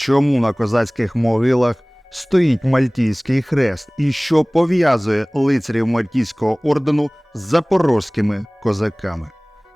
чому на козацьких могилах стоїть мальтійський хрест і що пов'язує лицарів Мальтійського ордену з запорозькими козаками.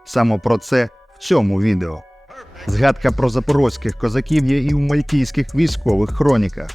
Саме про це в цьому відео. Згадка про запорозьких козаків є і в мальтійських військових хроніках.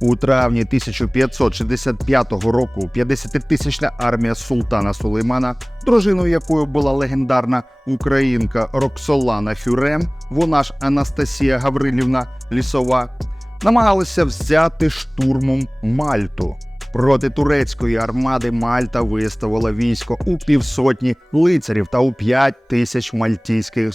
У травні 1565 року 50-тисячна армія султана Сулеймана, дружиною якою була легендарна українка Роксолана Фюрем, вона ж Анастасія Гаврилівна Лісова, намагалися взяти штурмом Мальту. Проти турецької армади Мальта виставила військо у півсотні лицарів та у п'ять тисяч мальтійських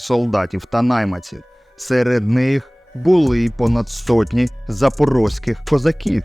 солдатів та найманців. Серед них були понад сотні запорозьких козаків.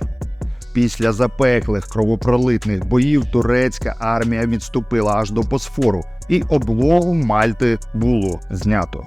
Після запеклих кровопролитних боїв турецька армія відступила аж до Босфору, і облогу Мальти було знято.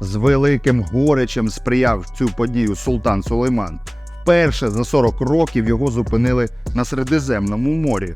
З великим горечем сприяв цю подію султан Сулейман. Вперше за 40 років його зупинили на Середземному морі.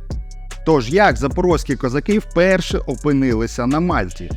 Тож як запорозькі козаки вперше опинилися на Мальті?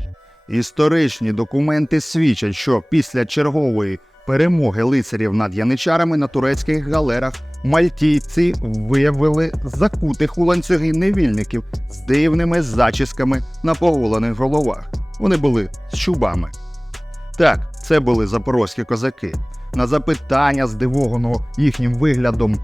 Історичні документи свідчать, що після чергової перемоги лицарів над яничарами на турецьких галерах мальтійці виявили закутих у ланцюги невільників з дивними зачісками на поголених головах. Вони були з чубами. Так, це були запорозькі козаки. На запитання, здивованого їхнім виглядом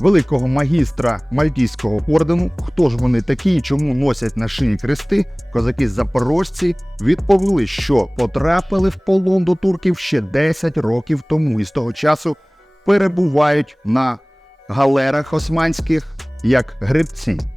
великого магістра Мальтійського ордену, хто ж вони такі і чому носять на шиї хрести, козаки запорожці відповіли, що потрапили в полон до турків ще 10 років тому і з того часу перебувають на галерах османських як гребці.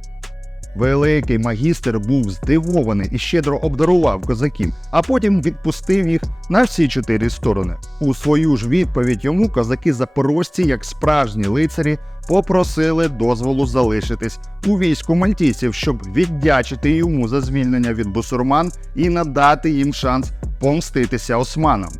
Великий магістр був здивований і щедро обдарував козаків, а потім відпустив їх на всі чотири сторони. У свою ж відповідь йому козаки запорожці, як справжні лицарі, попросили дозволу залишитись у війську мальтійців, щоб віддячити йому за звільнення від бусурман і надати їм шанс помститися османам.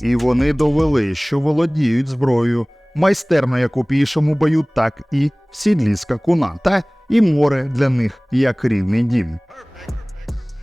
І вони довели, що володіють зброєю, майстерно як у пішому бою, так і в сідлі скакуна, та і море для них як рідний дім.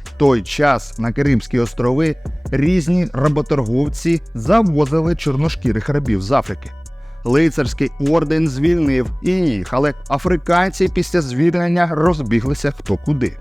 В той час на Карибські острови різні работорговці завозили чорношкірих рабів з Африки. Лицарський орден звільнив і їх, але африканці після звільнення розбіглися хто куди.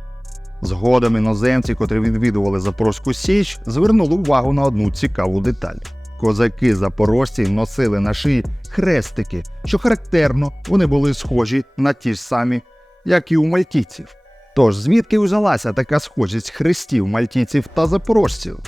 Згодом іноземці, котрі відвідували Запорозьку Січ, звернули увагу на одну цікаву деталь. Козаки запорожці носили на шиї хрестики, що характерно, вони були схожі на ті ж самі, як і у мальтійців. Тож звідки взялася така схожість хрестів мальтійців та запорожців?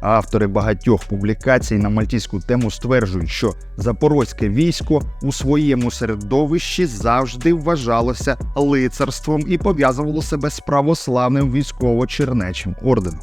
Автори багатьох публікацій на мальтійську тему стверджують, що запорозьке військо у своєму середовищі завжди вважалося лицарством і пов'язувало себе з православним військово-чернечим орденом.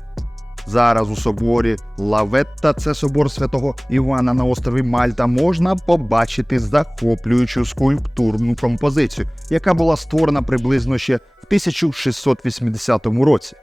Зараз у соборі Лаветта, це собор святого Івана на острові Мальта, можна побачити захоплюючу скульптурну композицію, яка була створена приблизно ще в 1680 році.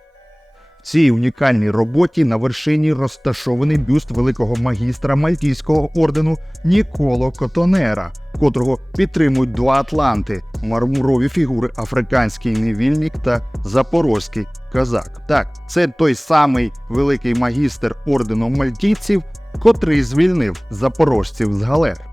В цій унікальній роботі на вершині розташований бюст великого магістра Мальтійського ордену Ніколо Котонера, котрого підтримують два атланти, мармурові фігури африканський невільник та запорозький козак. Так, це той самий великий магістр ордену мальтійців, котрий звільнив запорожців з галер.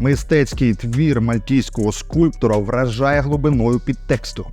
Мистецький твір мальтійського скульптора вражає глибиною підтексту.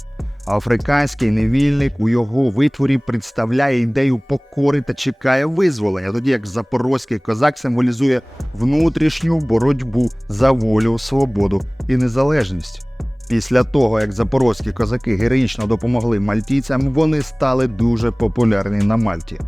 Африканський невільник у його витворі представляє ідею покори та чекає визволення, тоді як запорозький козак символізує внутрішню боротьбу за волю, свободу і незалежність. Після того, як запорозькі козаки героїчно допомогли мальтійцям, вони стали дуже популярні на Мальті.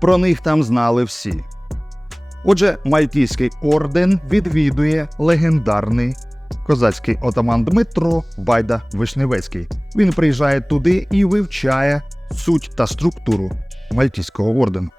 Про них там знали всі. Отже, Мальтійський орден відвідує легендарний козацький отаман Дмитро Байда Вишневецький. Він приїжджає туди і вивчає суть та структуру Мальтійського ордену.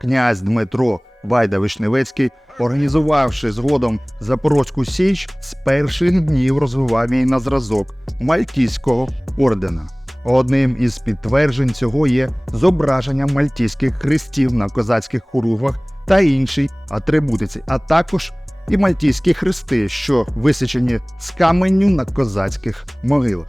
Князь Дмитро Байда Вишневецький, організувавши згодом Запорозьку Січ, з перших днів розвивав її на зразок Мальтійського ордена. Одним із підтверджень цього є зображення мальтійських хрестів на козацьких хоругвах та іншій атрибутиці, а також і мальтійські хрести, що висічені з каменю на козацьких могилах.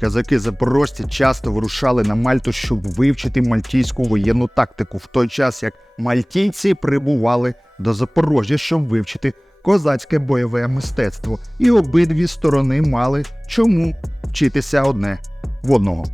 Казаки запорожці часто вирушали на Мальту, щоб вивчити мальтійську воєнну тактику, в той час як мальтійці прибували до Запорожжя, щоб вивчити козацьке бойове мистецтво, і обидві сторони мали чому вчитися одне в одного.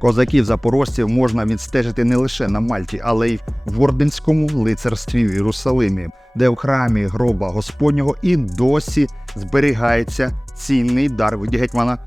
Козаків запорожців можна відстежити не лише на Мальті, але й в орденському лицарстві в Єрусалимі, де в храмі гроба Господнього і досі зберігається цінний дар від гетьмана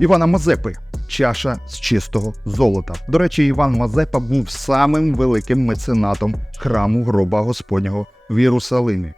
Івана Мазепи чаша з чистого золота. До речі, Іван Мазепа був самим великим меценатом храму гроба Господнього в Єрусалимі.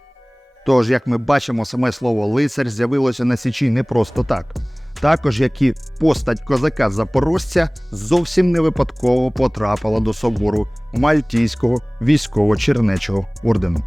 Тож, як ми бачимо, саме слово лицар з'явилося на січі не просто так. Також як і постать козака Запорожця зовсім не випадково потрапила до собору Мальтійського військово-чернечого ордену.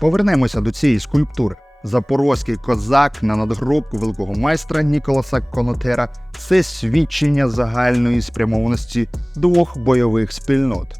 Повернемося до цієї скульптури. Запорозький козак на надгробку великого майстра Ніколаса Конотера це свідчення загальної спрямованості двох бойових спільнот.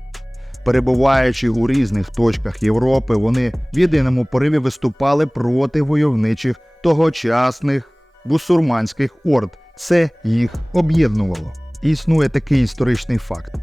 Перебуваючи у різних точках Європи, вони в єдиному пориві виступали проти войовничих тогочасних бусурманських орд. Це їх об'єднувало. Існує такий історичний факт.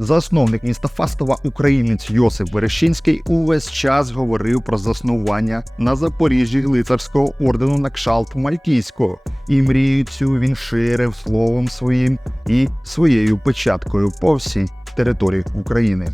Засновник міста Фастова, українець Йосип Верещинський, увесь час говорив про заснування на Запоріжжі лицарського ордену на кшалт Мальтійського, і мрію цю він ширив словом своїм і своєю печаткою по всій території України.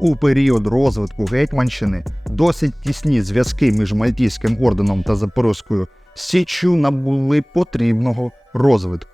У період розвитку Гетьманщини досить тісні зв'язки між Мальтійським орденом та Запорозькою Січчю набули потрібного розвитку.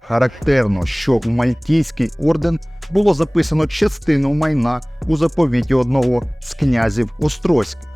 Характерно, що в Мальтійський орден було записано частину майна у заповіті одного з князів Острозьких.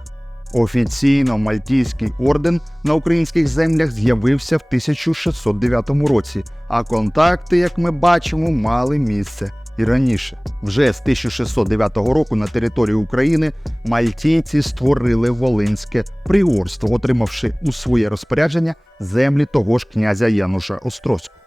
Офіційно Мальтійський орден на українських землях з'явився в 1609 році, а контакти, як ми бачимо, мали місце і раніше. Вже з 1609 року на території України мальтійці створили Волинське приорство, отримавши у своє розпорядження землі того ж князя Януша Острозького.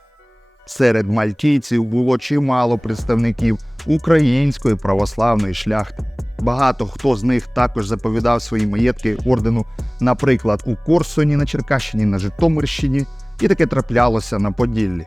Серед мальтійців було чимало представників української православної шляхти. Багато хто з них також заповідав свої маєтки ордену, наприклад, у Корсуні на Черкащині, на Житомирщині, і таке траплялося на Поділлі.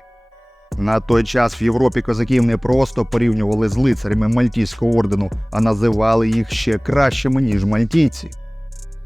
На той час в Європі козаків не просто порівнювали з лицарями Мальтійського ордену, а називали їх ще кращими, ніж мальтійці.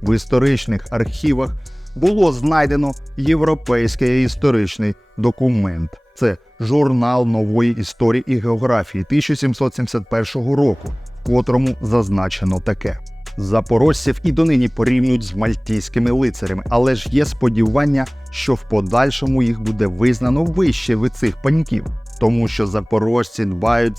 В історичних архівах було знайдено європейський історичний документ. Це журнал нової історії і географії 1771 року, в котрому зазначено таке. Запорожців і донині порівнюють з мальтійськими лицарями, але ж є сподівання, що в подальшому їх буде визнано вище від цих паньків, тому що запорожці дбають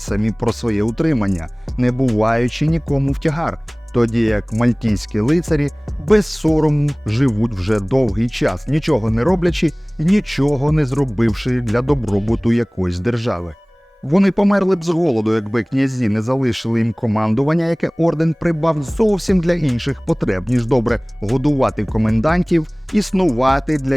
самі про своє утримання, не буваючи нікому в тягар, тоді як мальтійські лицарі без сорому живуть вже довгий час, нічого не роблячи нічого не зробивши для добробуту якоїсь держави. Вони померли б з голоду, якби князі не залишили їм командування, яке орден прибав зовсім для інших потреб, ніж добре годувати комендантів, існувати для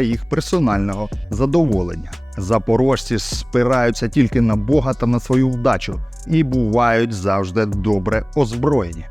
їх персонального задоволення. Запорожці спираються тільки на Бога та на свою вдачу і бувають завжди добре озброєні.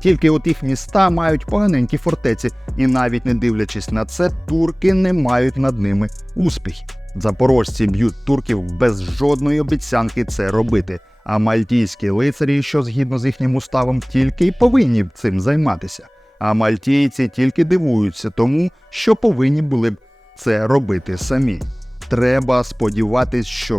Тільки от їх міста мають поганенькі фортеці, і навіть не дивлячись на це, турки не мають над ними успіхів. Запорожці б'ють турків без жодної обіцянки це робити. А мальтійські лицарі, що згідно з їхнім уставом, тільки й повинні цим займатися. А мальтійці тільки дивуються тому, що повинні були б це робити самі. Треба сподіватись, що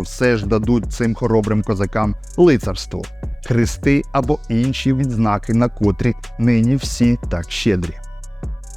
все ж дадуть цим хоробрим козакам лицарство, хрести або інші відзнаки, на котрі нині всі так щедрі.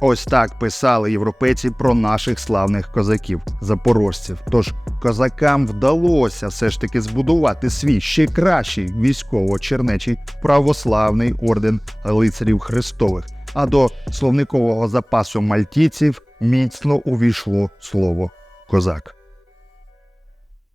Ось так писали європейці про наших славних козаків, запорожців. Тож козакам вдалося все ж таки збудувати свій ще кращий військово-чернечий православний орден лицарів Христових. А до словникового запасу мальтійців міцно увійшло слово козак.